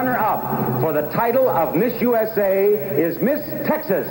runner-up for the title of Miss USA is Miss Texas.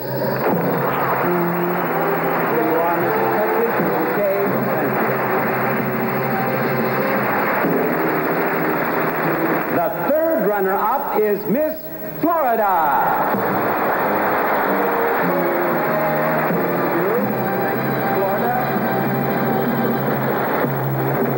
The third runner-up is Miss Florida.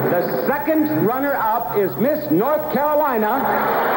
The second runner-up is Miss North Carolina.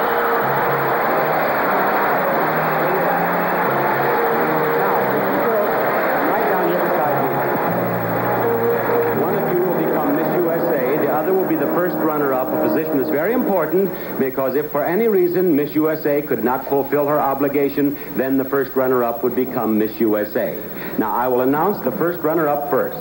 Other will be the first runner-up. A position that's very important because if for any reason Miss USA could not fulfill her obligation, then the first runner-up would become Miss USA. Now, I will announce the first runner-up first.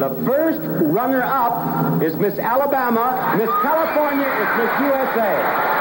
The first runner-up is Miss Alabama. Miss California is Miss USA.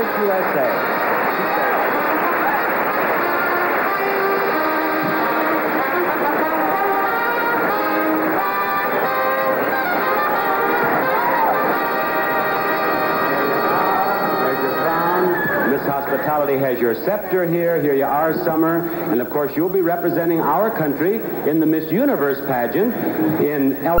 Hospitality has your scepter here. Here you are, Summer. And of course, you'll be representing our country in the Miss Universe pageant in El